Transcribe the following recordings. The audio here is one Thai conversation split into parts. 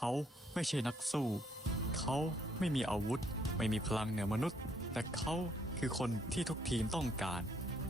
เขาไม่ใช่นักสู้ เขาไม่มีอาวุธ ไม่มีพลังเหนือมนุษย์ แต่เขาคือคนที่ทุกทีมต้องการ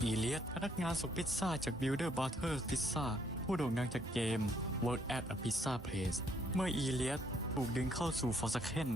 อีเลียสพนักงานส่งพิซซ่าจาก Builder Butter Pizza ผู้โด่งดังจากเกม Work at a Pizza Place เมื่ออีเลียสถูกดึงเข้าสู่ Forsaken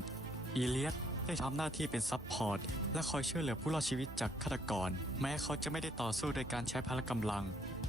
อีเลียสได้ทำหน้าที่เป็นซัพพอร์ตและคอยช่วยเหลือผู้รอดชีวิตจากฆาตกร แม้เขาจะไม่ได้ต่อสู้โดยการใช้พละกำลัง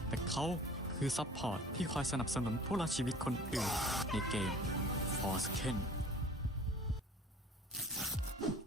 แต่เขาคือซัพพอร์ตที่คอยสนับสนุนผู้รอดชีวิตคนอื่นในเกม Forsaken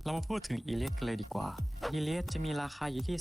เรามาพูดถึงอีเลียกันเลยดีกว่า อีเลียจะมีราคาอยู่ที่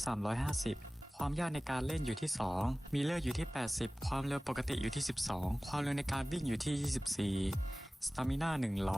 350 ความยากในการเล่นอยู่ที่ 2 มีเลือดอยู่ที่ 80 ความเร็วปกติอยู่ที่ 12 ความเร็วในการวิ่งอยู่ที่ 24 สตามิน่า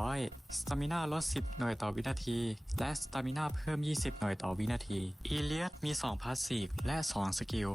100 สตามิน่าลด 10 หน่วยต่อวินาที และสตามิน่าเพิ่ม 20 หน่วยต่อวินาที อีเลียสมี 2 พาสซีฟและ 2 สกิล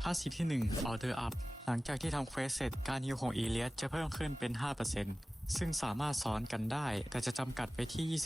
พาสซีฟที่1 Order Up หลังจากที่ทำเควสเสร็จการฮิวของอีเลียสจะเพิ่มขึ้นเป็น 5% ซึ่งสามารถสอนกันได้ แต่จะจำกัดไปที่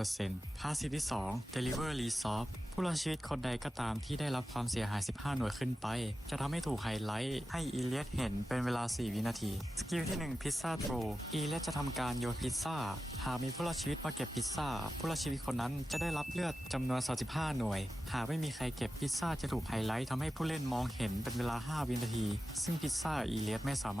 25%พาสซีที่ 2 Deliver Resolve ผู้รอดชีวิตคนใดก็ตามที่ได้รับความเสียหาย 15 หน่วยขึ้นไป จะทำให้ถูกไฮไลท์ ให้อีเลียสเห็นเป็นเวลา 4 วินาที สกิลที่1 Pizza Throw อีเลียสจะทำการโยนพิซซ่า หากมีผู้รอดชีวิตมาเก็บพิซซ่า ผู้รอดชีวิตคนนั้นจะได้รับเลือดจำนวน 35 หน่วย หากไม่มีใครเก็บพิซซ่าจะถูกไฮไลท์ทำให้ผู้เล่นมองเห็นเป็นเวลา 5 วินาที ซึ่งพิซซ่าอีเลียสไม่สาม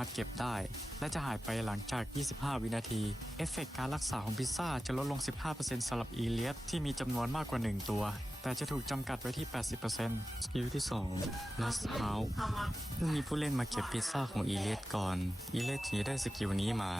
ารถเก็บได้ และจะหายไปหลังจาก 25 วินาที เอฟเฟกต์การรักษาของพิซซ่าจะลดลง 15%สำหรับอีเลียสที่มีจำนวนมากกว่า 1 ตัวแต่จะถูกจำกัดไว้ที่ 80%สกิลที่2 Last House เมื่อมีผู้เล่นมาเก็บพิซซ่าของอีเลียสก่อน อีเลียสถึงจะได้สกิลนี้มา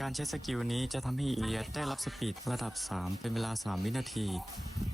การใช้สกิลนี้จะทำให้อีเลียสได้รับสปีดระดับ 3 เป็นเวลา 3 วินาที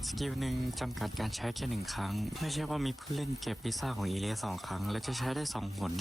สกิลหนึ่งจำกัดการใช้แค่หนึ่งครั้ง ไม่ใช่ว่ามีผู้เล่นเก็บพิซ่าของอีเลียสสองครั้ง และจะใช้ได้สองหน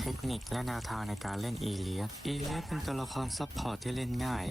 เทคนิคและแนวทางในการเล่นอีเลียสอีเลียเป็นตัวละครซัพพอร์ตที่เล่นง่าย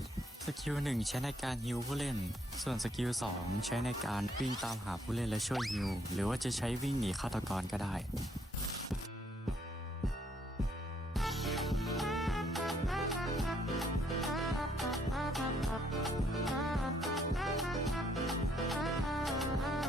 สกิลหนึ่งใช้ในการฮิวผู้เล่น ส่วนสกิลสองใช้ในการวิ่งตามหาผู้เล่นและช่วยฮิวหรือว่าจะใช้วิ่งหนีฆาตกรก็ได้